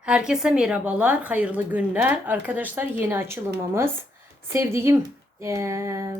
Herkese merhabalar, hayırlı günler. Arkadaşlar yeni açılımımız. Sevdiğim eee,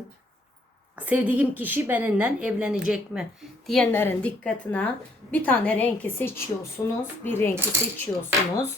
sevdiğim kişi benimle evlenecek mi diyenlerin dikkatine bir tane renki seçiyorsunuz. Bir renki seçiyorsunuz.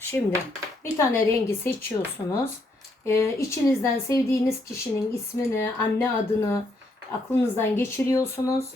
Şimdi bir tane rengi seçiyorsunuz. Ee, içinizden sevdiğiniz kişinin ismini, anne adını aklınızdan geçiriyorsunuz.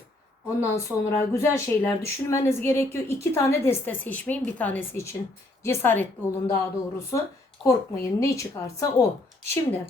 Ondan sonra güzel şeyler düşünmeniz gerekiyor. İki tane deste seçmeyin, bir tanesi için. Cesaretli olun daha doğrusu. Korkmayın. Ne çıkarsa o. Şimdi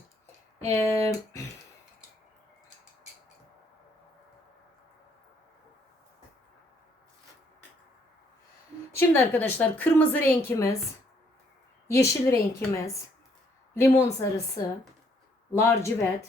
ee, Şimdi arkadaşlar kırmızı renkimiz, yeşil renkimiz, limon sarısı, lacivert,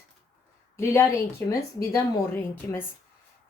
lila renkimiz, bir de mor renkimiz.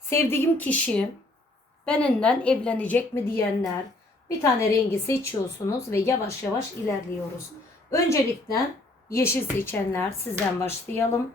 Sevdiğim kişi benimle evlenecek mi diyenler bir tane rengi seçiyorsunuz ve yavaş yavaş ilerliyoruz. Öncelikle yeşil seçenler sizden başlayalım.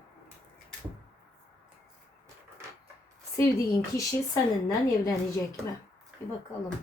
Sevdiğin kişi seninle evlenecek mi? Bir bakalım.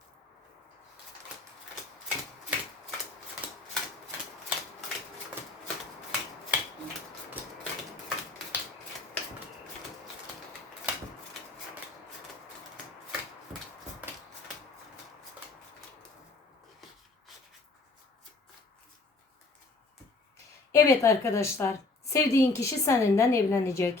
Evet arkadaşlar, sevdiğin kişi seninle evlenecek.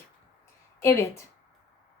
Evet.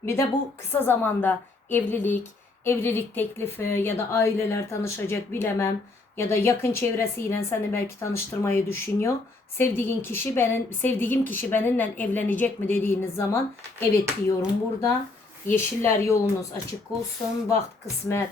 Bir de bu kısa zamanda evlilik, evlilik teklifi ya da aileler tanışacak bilemem ya da yakın çevresiyle seni belki tanıştırmayı düşünüyor. Sevdiğin kişi benim sevdiğim kişi benimle evlenecek mi dediğiniz zaman evet diyorum burada. Yeşiller yolunuz açık olsun. Vaxt kısmet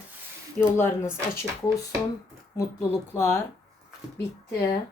yollarınız açık olsun. Mutluluklar. Bitti.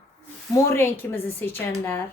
Mor renkimizi seçenler.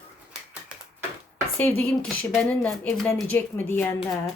Sevdiğim kişi benimle evlenecek mi diyenler.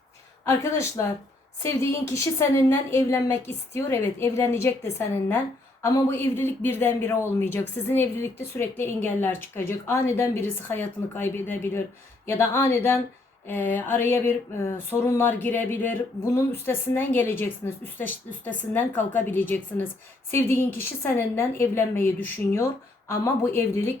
Arkadaşlar sevdiğin kişi seninle evlenmek istiyor. Evet evlenecek de seninle. Ama bu evlilik birdenbire olmayacak. Sizin evlilikte sürekli engeller çıkacak. Aniden birisi hayatını kaybedebilir. Ya da aniden e, araya bir e, sorunlar girebilir. Bunun üstesinden geleceksiniz. Üste, üstesinden kalkabileceksiniz. Sevdiğin kişi seninle evlenmeyi düşünüyor. Ama bu evlilik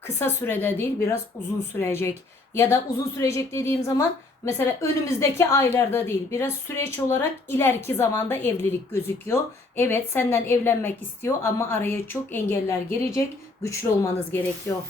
kısa sürede değil biraz uzun sürecek. Ya da uzun sürecek dediğim zaman mesela önümüzdeki aylarda değil biraz süreç olarak ileriki zamanda evlilik gözüküyor. Evet senden evlenmek istiyor ama araya çok engeller girecek. Güçlü olmanız gerekiyor.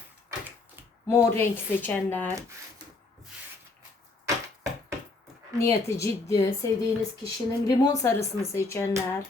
Mor renk seçenler. Niyeti ciddi. Sevdiğiniz kişinin limon sarısını seçenler.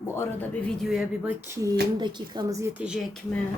Bu arada bir videoya bir bakayım. Dakikamız yetecek mi?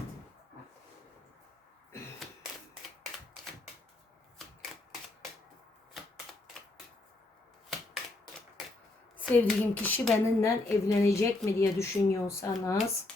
Sevdiğim kişi benimle evlenecek mi diye düşünüyorsanız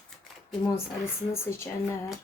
limon sarısını seçenler.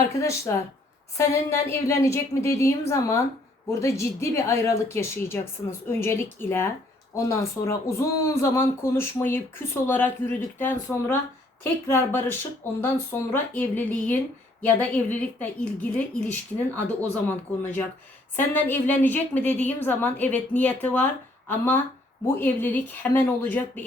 Arkadaşlar seninle evlenecek mi dediğim zaman burada ciddi bir ayrılık yaşayacaksınız öncelik ile. Ondan sonra uzun zaman konuşmayıp küs olarak yürüdükten sonra tekrar barışıp ondan sonra evliliğin ya da evlilikle ilgili ilişkinin adı o zaman konulacak. Senden evlenecek mi dediğim zaman evet niyeti var ama bu evlilik hemen olacak bir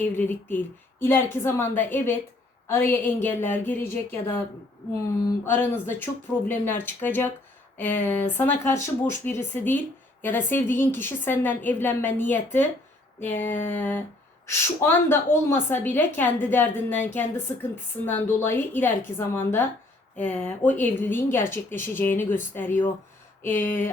evlilik değil. İleriki zamanda evet araya engeller girecek ya da hmm, aranızda çok problemler çıkacak. Ee, sana karşı boş birisi değil ya da sevdiğin kişi senden evlenme niyeti ee, şu anda olmasa bile kendi derdinden, kendi sıkıntısından dolayı ileriki zamanda e, o evliliğin gerçekleşeceğini gösteriyor. E,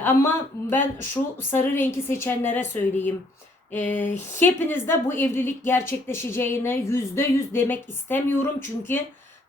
ama ben şu sarı renki seçenlere söyleyeyim. E, hepinizde bu evlilik gerçekleşeceğine yüzde yüz demek istemiyorum. Çünkü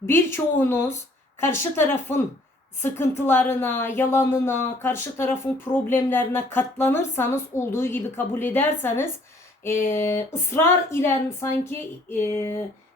birçoğunuz karşı tarafın sıkıntılarına, yalanına, karşı tarafın problemlerine katlanırsanız olduğu gibi kabul ederseniz e, ısrar ile sanki e,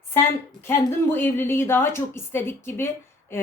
sen kendin bu evliliği daha çok istedik gibi e,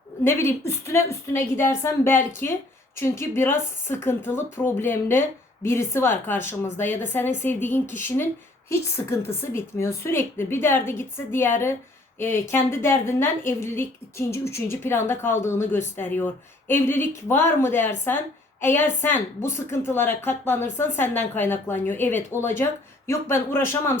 ne bileyim üstüne üstüne gidersen belki çünkü biraz sıkıntılı problemli birisi var karşımızda ya da senin sevdiğin kişinin hiç sıkıntısı bitmiyor. Sürekli bir derdi gitse diğeri e, kendi derdinden evlilik ikinci, üçüncü planda kaldığını gösteriyor. Evlilik var mı dersen eğer sen bu sıkıntılara katlanırsan senden kaynaklanıyor. Evet olacak. Yok ben uğraşamam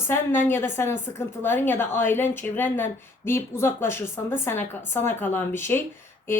senden ya da senin sıkıntıların ya da ailen çevrenle deyip uzaklaşırsan da sana, sana kalan bir şey. Ee,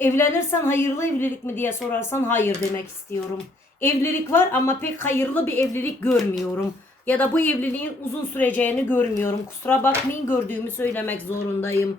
evlenirsen hayırlı evlilik mi diye sorarsan hayır demek istiyorum. Evlilik var ama pek hayırlı bir evlilik görmüyorum. Ya da bu evliliğin uzun süreceğini görmüyorum. Kusura bakmayın gördüğümü söylemek zorundayım.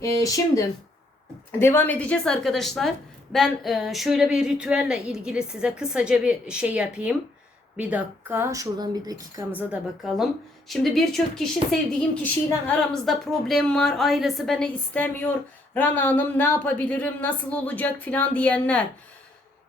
Ee, şimdi devam edeceğiz arkadaşlar. Ben e, şöyle bir ritüelle ilgili size kısaca bir şey yapayım. Bir dakika şuradan bir dakikamıza da bakalım. Şimdi birçok kişi sevdiğim kişiyle aramızda problem var. Ailesi beni istemiyor. Rana Hanım ne yapabilirim nasıl olacak filan diyenler.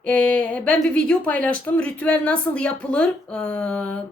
Ee, ben bir video paylaştım. Ritüel nasıl yapılır ee,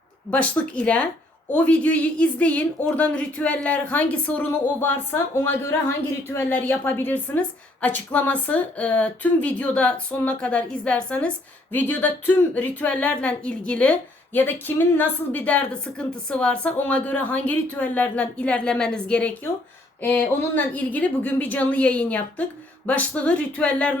başlık ile. O videoyu izleyin. Oradan ritüeller hangi sorunu o varsa ona göre hangi ritüeller yapabilirsiniz. Açıklaması e, tüm videoda sonuna kadar izlerseniz videoda tüm ritüellerle ilgili ya da kimin nasıl bir derdi sıkıntısı varsa ona göre hangi ritüellerle ilerlemeniz gerekiyor. E, onunla ilgili bugün bir canlı yayın yaptık. Başlığı ritüeller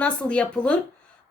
nasıl yapılır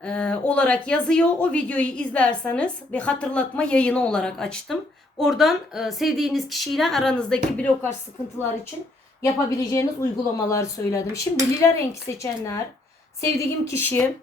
e, olarak yazıyor. O videoyu izlerseniz bir hatırlatma yayını olarak açtım. Oradan e, sevdiğiniz kişiyle aranızdaki blokaj sıkıntılar için yapabileceğiniz uygulamalar söyledim. Şimdi lila renk seçenler sevdiğim kişi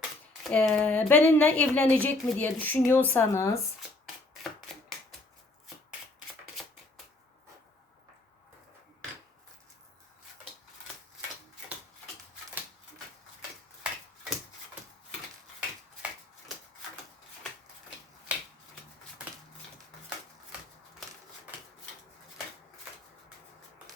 e, benimle evlenecek mi diye düşünüyorsanız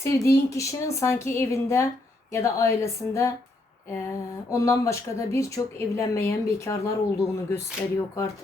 sevdiğin kişinin sanki evinde ya da ailesinde e, ondan başka da birçok evlenmeyen bekarlar olduğunu gösteriyor kart.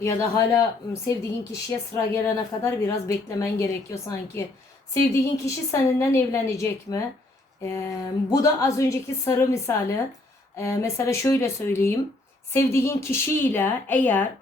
Ya da hala sevdiğin kişiye sıra gelene kadar biraz beklemen gerekiyor sanki. Sevdiğin kişi seninle evlenecek mi? E, bu da az önceki sarı misali. E, mesela şöyle söyleyeyim. Sevdiğin kişiyle eğer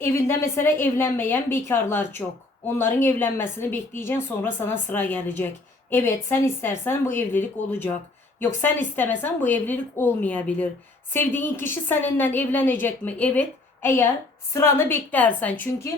evinde mesela evlenmeyen bekarlar çok. Onların evlenmesini bekleyeceksin sonra sana sıra gelecek. Evet sen istersen bu evlilik olacak. Yok sen istemesen bu evlilik olmayabilir. Sevdiğin kişi seninle evlenecek mi? Evet. Eğer sıranı beklersen çünkü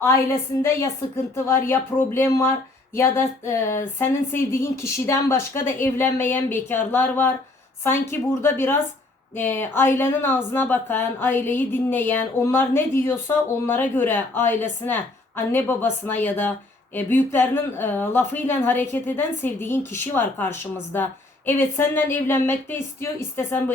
ailesinde ya sıkıntı var ya problem var ya da e, senin sevdiğin kişiden başka da evlenmeyen bekarlar var. Sanki burada biraz e, ailenin ağzına bakan, aileyi dinleyen, onlar ne diyorsa onlara göre ailesine anne babasına ya da e, büyüklerinin e, lafıyla hareket eden sevdiğin kişi var karşımızda. Evet senden evlenmek de istiyor. İstesen bu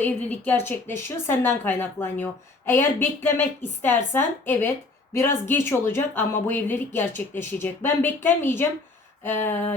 evlilik gerçekleşiyor. Senden kaynaklanıyor. Eğer beklemek istersen evet biraz geç olacak ama bu evlilik gerçekleşecek. Ben beklemeyeceğim e,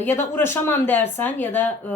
ya da uğraşamam dersen ya da e,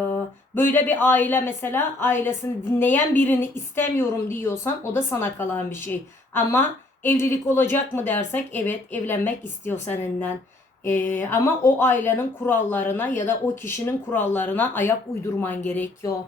böyle bir aile mesela ailesini dinleyen birini istemiyorum diyorsan o da sana kalan bir şey. Ama Evlilik olacak mı dersek evet evlenmek istiyor seninle. Ee, ama o ailenin kurallarına ya da o kişinin kurallarına ayak uydurman gerekiyor.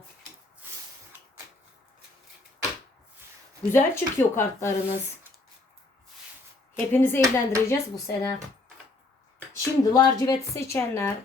Güzel çıkıyor kartlarınız. Hepinizi evlendireceğiz bu sene. Şimdi lacivert seçenler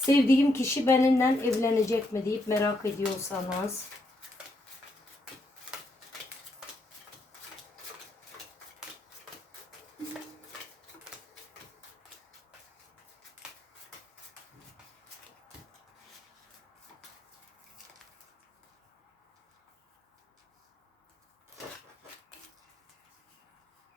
Sevdiğim kişi benimle evlenecek mi deyip merak ediyorsanız.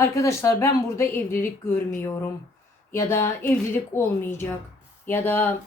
Arkadaşlar ben burada evlilik görmüyorum. Ya da evlilik olmayacak. Ya da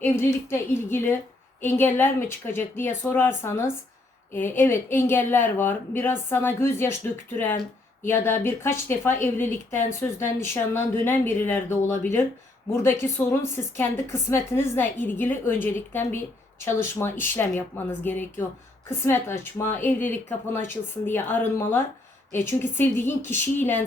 e, evlilikle ilgili engeller mi çıkacak diye sorarsanız e, evet engeller var. Biraz sana gözyaş döktüren ya da birkaç defa evlilikten, sözden, nişandan dönen biriler de olabilir. Buradaki sorun siz kendi kısmetinizle ilgili öncelikten bir çalışma, işlem yapmanız gerekiyor. Kısmet açma, evlilik kapın açılsın diye arınmalar e, çünkü sevdiğin kişiyle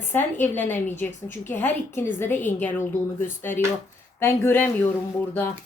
sen evlenemeyeceksin. Çünkü her ikinizde de engel olduğunu gösteriyor. Ben göremiyorum burada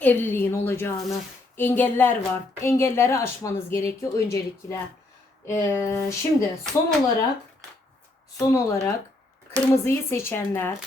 evliliğin olacağını. Engeller var. Engelleri aşmanız gerekiyor öncelikle. E, şimdi son olarak son olarak kırmızıyı seçenler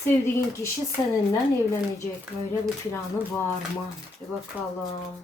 Sevdiğin kişi seninle evlenecek mi? Öyle bir planı var mı? Bir bakalım.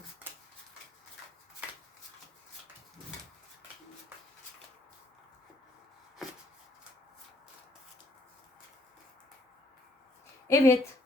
Evet.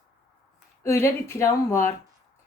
Öyle bir plan var.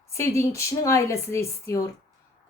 Sevdiğin kişinin ailesi de istiyor.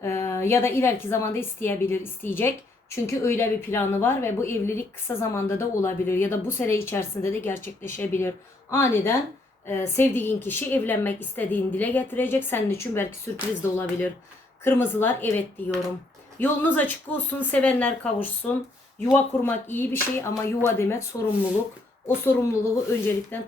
Ee, ya da ileriki zamanda isteyebilir, isteyecek. Çünkü öyle bir planı var ve bu evlilik kısa zamanda da olabilir ya da bu sene içerisinde de gerçekleşebilir. Aniden e, sevdiğin kişi evlenmek istediğini dile getirecek. Senin için belki sürpriz de olabilir. Kırmızılar evet diyorum. Yolunuz açık olsun, sevenler kavuşsun. Yuva kurmak iyi bir şey ama yuva demek sorumluluk. O sorumluluğu öncelikten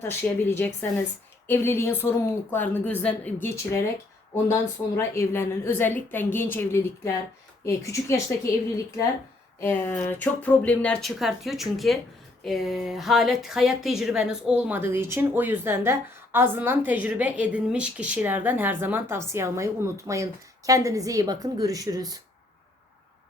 taşıyabilecekseniz evliliğin sorumluluklarını gözden geçirerek ondan sonra evlenin. Özellikle genç evlilikler, e, küçük yaştaki evlilikler e, çok problemler çıkartıyor çünkü e, halet hayat tecrübeniz olmadığı için o yüzden de azından tecrübe edinmiş kişilerden her zaman tavsiye almayı unutmayın. Kendinize iyi bakın. Görüşürüz.